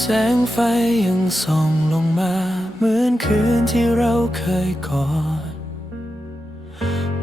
แสงไฟยังส่องลงมาเหมือนคืนที่เราเคยกอด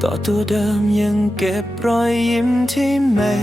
ต่อตัวเดิมยังเก็บรอยยิ้มที่ไม่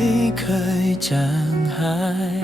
เคยจางหาย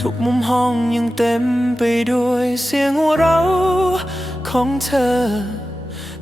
ทุกมุมห้องยังเต็มไปด้วยเสียงหัวเราของเธอ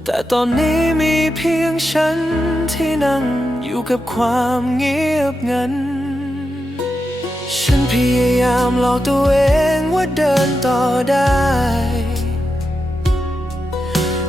แต่ตอนนี้มีเพียงฉันที่นั่งอยู่กับความเงียบงัน ฉันพยายามหลอกตัวเองว่าเดินต่อได้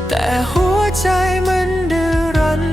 แต่หัวใจมันดื้อรั้น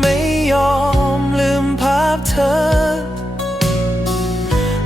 ไม่ยอมลืมภาพเธอ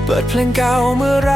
เปิดเพลงเก่าเมื่อไร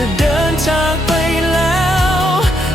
ธอเดินจากไปแล้ว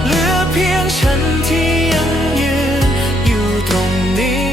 เหลือเพียงฉันที่ยังยืนอยู่ตรงนี้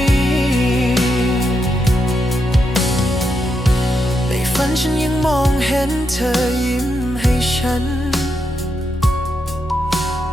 ในฝันฉันยังมองเห็นเธอยิ้มให้ฉัน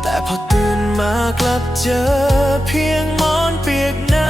แต่พอตื่นมากลับเจอเพียงมอนเปียกน้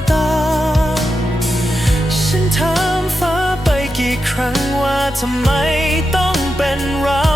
ำตา ฉันถามฟ้าไปกี่ครั้งว่าทำไมต้อง เป็นเรา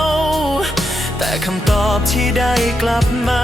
แต่คำตอบที่ได้กลับมา